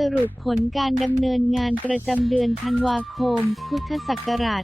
สรุปผลการดำเนินงานประจำเดือนธันวาคม พุทธศักราช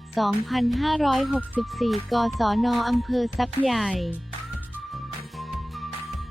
2564 กศนอำเภอทรัพย์ใหญ่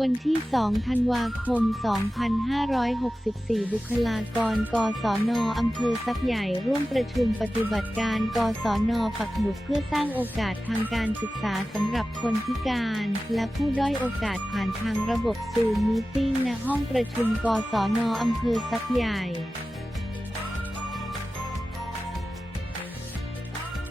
วันที่ 2 ธันวาคม 2564 บุคลากร กศนอำเภอสับใหญ่ร่วมประชุมปฏิบัติการ กศนปักหมุดเพื่อสร้างโอกาสทางการศึกษาสำหรับคนพิการ และผู้ด้อยโอกาสผ่านทางระบบซูมมีติ้งณห้องประชุม กศนอำเภอสับใหญ่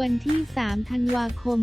วันที่ 3 ธันวาคม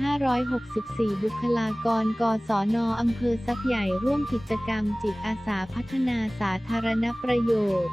2564 บุคลากร กศนอำเภอซักใหญ่ร่วมกิจกรรมจิตอาสาพัฒนาสาธารณประโยชน์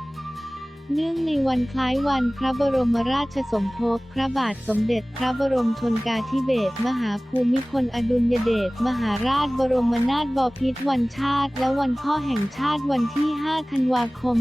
เนื่องในวันคล้ายวันพระบรมราชสมภพพระบาทสมเด็จพระบรมชนกาธิเบศรมหาภูมิพลอดุลยเดชมหาราชบรมนาถบพิตรวันชาติ และวันพ่อแห่งชาติวันที่ 5 ธันวาคม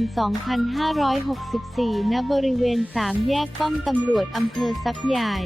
2564 ณ บริเวณ 3 แยกป้อมตำรวจอำเภอซับใหญ่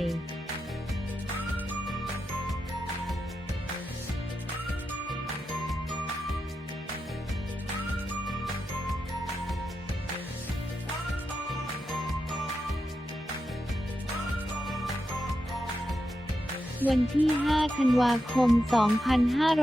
วันที่ 5 ธันวาคม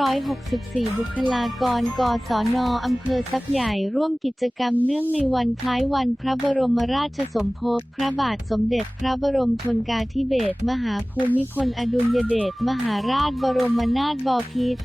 2564 บุคลากร กศนอำเภอทรัพใหญ่ร่วมกิจกรรมเนื่องในวันคล้ายวันพระบรมราชสมภพ พระบาทสมเด็จพระบรมชนกาธิเบศร มหาภูมิพลอดุลยเดช มหาราชบรมนาถบพิตร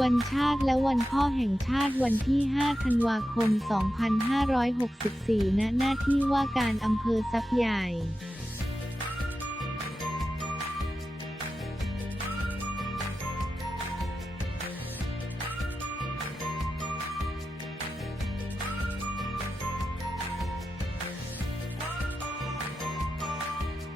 วันชาติและวันพ่อแห่งชาติวันที่ 5 ธันวาคม 2564 ณ หน้าที่ว่าการอำเภอทรัพใหญ่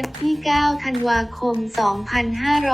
วันที่ 9 ธันวาคม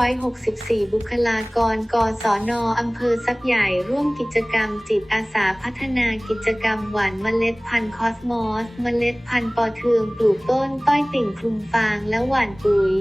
2564 บุคลากร กศนอำเภอทรัพใหญ่ ร่วมกิจกรรมจิตอาสาพัฒนากิจกรรมหวานเมล็ดพันธุ์คอสมอส เมล็ดพันธุ์ปอเทือง ปลูกต้น ต้อยติ่งคลุมฟาง และหว่านปุ๋ย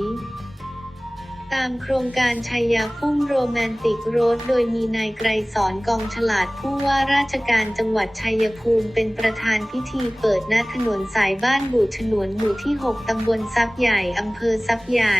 ตามโครงการชัยยาพุ่มโรแมนติกโรดโดยมีนายไกรสอนกองฉลาดผู้ว่าราชการจังหวัดชัยภูมิเป็นประธานพิธีเปิดณถนนสายบ้านบูฉนวนหมู่ที่ 6 ตำบลซับใหญ่ อำเภอซับใหญ่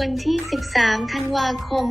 วันที่ 13 ธันวาคม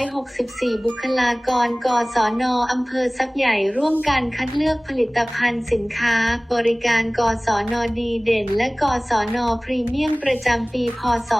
2564 บุคลากรกศนอำเภอทรัพย์ใหญ่ร่วมกันคัดเลือกผลิตภัณฑ์สินค้า บริการกศนดีเด่น และกศนพรีเมียมประจำปี พศ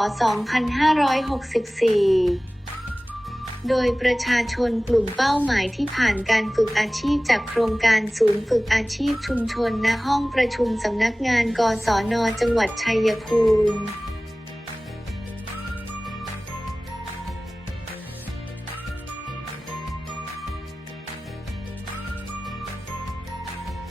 2564โดยประชาชนกลุ่มเป้าหมายที่ผ่านการฝึกอาชีพจากโครงการศูนย์ฝึกอาชีพชุมชนณห้องประชุมสำนักงานกศนจังหวัดชัยภูมิ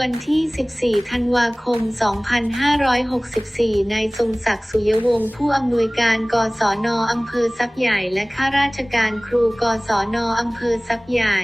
วันที่ 14 ธันวาคม 2564 นายทรงศักดิ์สุยวงศ์ผู้อำนวยการกศนอำเภอทรัพย์ใหญ่และข้าราชการครูกศนอำเภอทรัพย์ใหญ่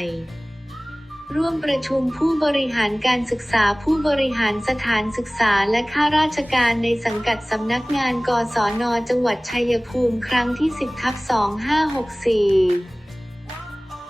ร่วมประชุมผู้บริหารการศึกษาผู้บริหารสถานศึกษาและข้าราชการในสังกัดสำนักงานกศนจังหวัดชัยภูมิครั้งที่ 10ทับ2564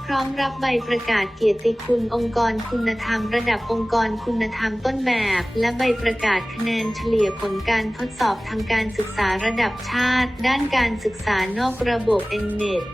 พร้อมรับใบประกาศเกียรติคุณองค์กรคุณธรรมระดับองค์กรคุณธรรมต้นแบบ และใบประกาศคะแนนเฉลี่ยผลการทดสอบทางการศึกษาระดับชาติ ด้านการศึกษานอกระบบ n n e t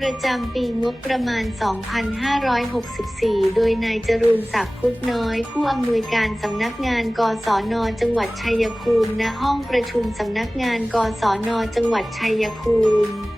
ประจำปีงบประมาณ 2564 โดยนายจรูนศักดิ์พุทธน้อย ผู้อำนวยการสำนักงานกศน จังหวัดชัยภูมิณห้องประชุมสำนักงานกศน จังหวัดชัยภูมิ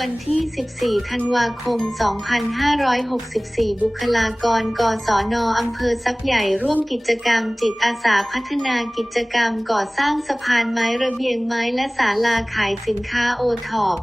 วันที่ 14 ธันวาคม 2564 บุคลากร กศนอำเภอทรัพย์ใหญ่ร่วมกิจกรรมจิตอาสาพัฒนากิจกรรมก่อสร้างสะพานไม้ระเบียงไม้และศาลาขายสินค้าโอท็อป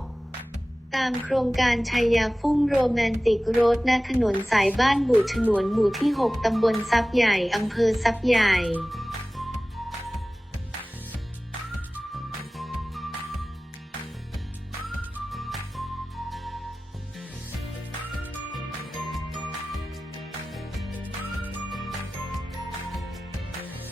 ตามโครงการชัยยาฟุ้งโรแมนติกโรดณถนนสายบ้านบู่ฉนวนหมู่ที่ 6 ตำบลทรัพย์ใหญ่ อำเภอทรัพย์ใหญ่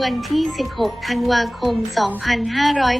วันที่ 16 ธันวาคม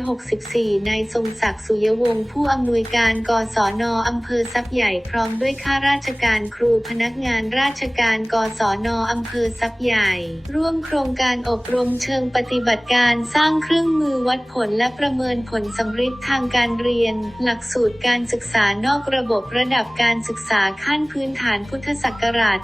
2564 นายทรงศักดิ์สุยวงศ์ผู้อำนวยการกศนอำเภอทรัพย์ใหญ่พร้อมด้วยข้าราชการครูพนักงานราชการกศนอำเภอทรัพย์ใหญ่ ร่วมโครงการอบรมเชิงปฏิบัติการสร้างเครื่องมือวัดผลและประเมินผลสำฤทธิ์ทางการเรียน หลักสูตรการศึกษานอกระบบระดับการศึกษาขั้นพื้นฐานพุทธศักราช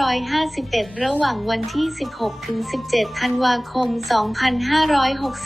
2551 ระหว่างวันที่ 16 ถึง 17ธันวาคม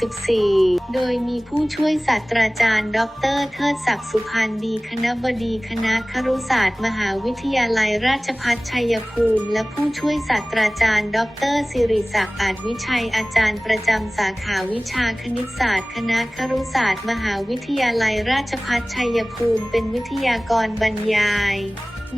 2564 โดยมีผู้ช่วยศาสตราจารย์ ดร เทิดศักดิ์สุพันธ์ดี คณบดีคณะครุศาสตร์ มหาวิทยาลัยราชภัฏชัยภูมิ และผู้ช่วยศาสตราจารย์ ดร สิริศักดิ์อาจวิชัย อาจารย์ประจำสาขาวิชาคณิตศาสตร์ คณะครุศาสตร์ มหาวิทยาลัยราชภัฏชัยภูมิ เป็นวิทยากรบรรยาย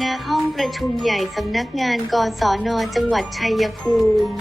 ณห้องประชุมใหญ่สำนักงานกศน จังหวัดชัยภูมิ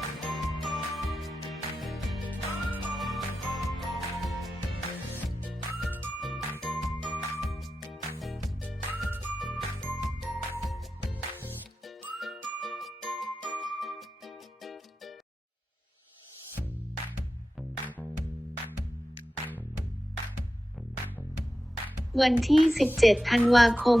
วันที่ 17 ธันวาคม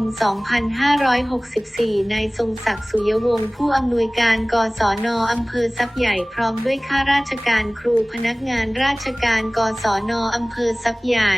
2564 นายทรงศักดิ์สุยวงศ์ผู้อำนวยการกศนอำเภอทรัพใหญ่พร้อมด้วยข้าราชการครูพนักงานราชการกศนอำเภอทรัพใหญ่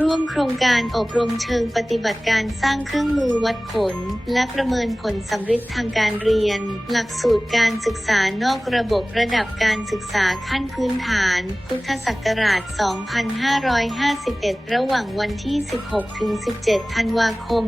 ร่วมโครงการอบรมเชิงปฏิบัติการสร้างเครื่องมือวัดผล และประเมินผลสำฤทธิ์ทางการเรียน หลักสูตรการศึกษานอกระบบระดับการศึกษาขั้นพื้นฐาน พุทธศักราช 2551 ระหว่างวันที่ 16-17 ธันวาคม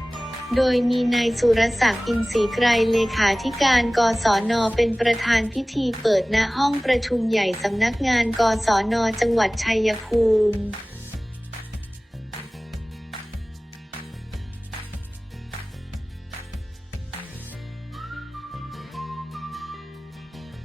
2564 โดยมีนายสุรศักดิ์อินทรีไกรเลขาธิการกศนเป็นประธานพิธีเปิดณห้องประชุมใหญ่สำนักงานกศนจังหวัดชัยภูมิ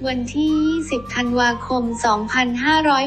วันที่ 20 ธันวาคม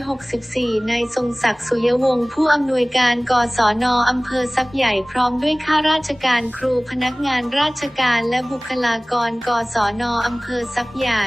2564 นายทรงศักดิ์สุยวงศ์ผู้อำนวยการกศนอำเภอซับใหญ่พร้อมด้วยข้าราชการครูพนักงานราชการและบุคลากรกศนอำเภอซับใหญ่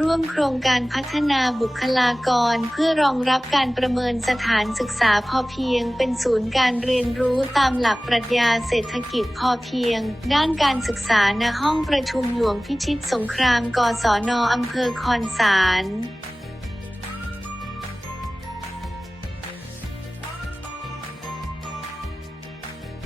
ร่วมโครงการพัฒนาบุคลากรเพื่อรองรับการประเมินสถานศึกษาพอเพียง เป็นศูนย์การเรียนรู้ตามหลักปรัชญาเศรษฐกิจพอเพียง ด้านการศึกษาณห้องประชุมหลวงพิชิตสงครามกศนอำเภอคอนสาร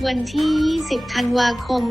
วันที่ 20 ธันวาคม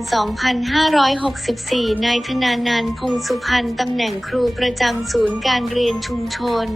2564 นายธนานันพงสุพันธ์ตำแหน่งครูประจำศูนย์การเรียนชุมชน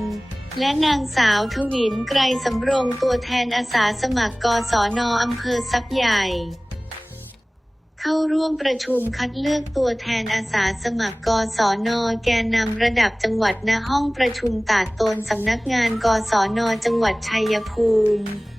และนางสาวทวินไกรสำโรงตัวแทนอาสาสมัครกศนอำเภอทรัพย์ใหญ่ เข้าร่วมประชุมคัดเลือกตัวแทนอาสาสมัครกศนแกนนำระดับจังหวัดณห้องประชุมตาดโตนสำนักงานกศนจังหวัดชัยภูมิ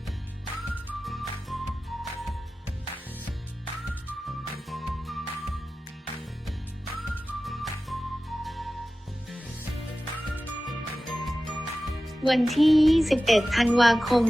วันที่ 21 ธันวาคม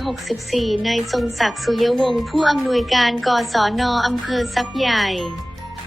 2564 นายทรงศักดิ์สุยวงศ์ผู้อำนวยการกศนอำเภอทรัพย์ใหญ่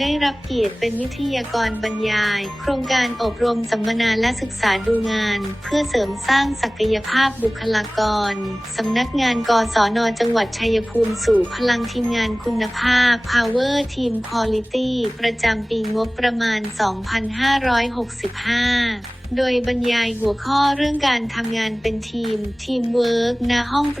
ได้รับเกียรติเป็นวิทยากรบรรยาย โครงการอบรมสัมมนาและศึกษาดูงาน เพื่อเสริมสร้างศักยภาพบุคลากร สำนักงานกศนจังหวัดชัยภูมิสู่พลังทีมงานคุณภาพ Power Team Quality ประจำปีงบประมาณ 2565 โดยบรรยายหัวข้อเรื่องการทำงานเป็นทีม ทีมเวิร์กณห้องป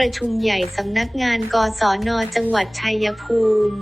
ระชุมใหญ่สำนักงานกศนจังหวัดชัยภูมิ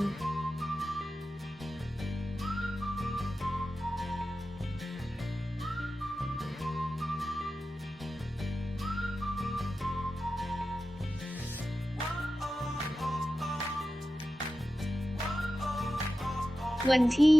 วันที่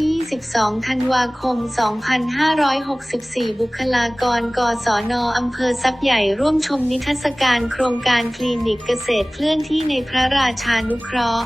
22 ธันวาคม 2564 บุคลากร กศนอำเภอทรัพย์ใหญ่ร่วมชมนิทรรศการโครงการคลินิกเกษตรเคลื่อนที่ในพระราชานุเคราะห์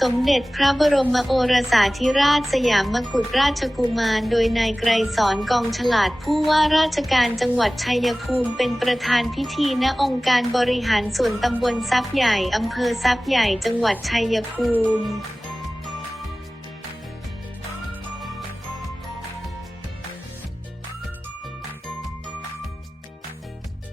สมเด็จพระบรมโอรสาธิราชสยามกุฎราชกุมาร โดยนายไกรสอนกองฉลาดผู้ว่าราชการจังหวัดชัยภูมิเป็นประธานพิธีณองค์การบริหารส่วนตำบลทรัพย์ใหญ่อำเภอทรัพย์ใหญ่จังหวัดชัยภูมิ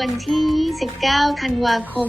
วันที่ 29 ธันวาคม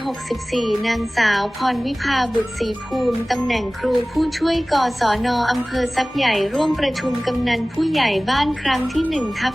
2564 นางสาวพรวิภาบุตรศรีภูมิ ตำแหน่งครูผู้ช่วยกศนอำเภอทรัพย์ใหญ่ร่วมประชุมกำนันผู้ใหญ่บ้านครั้งที่1ทับ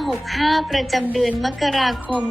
2565 ประจำเดือนมกราคม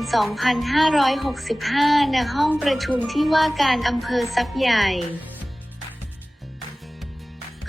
2565 ณ ห้องประชุมที่ว่าการอำเภอทรัพย์ใหญ่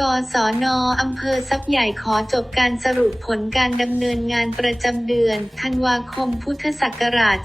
กศนอำเภอทรัพย์ใหญ่ขอจบการสรุปผลการดำเนินงานประจำเดือน ธันวาคมพุทธศักราช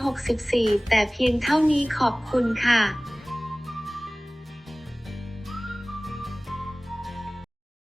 2564 แต่เพียงเท่านี้ขอบคุณค่ะ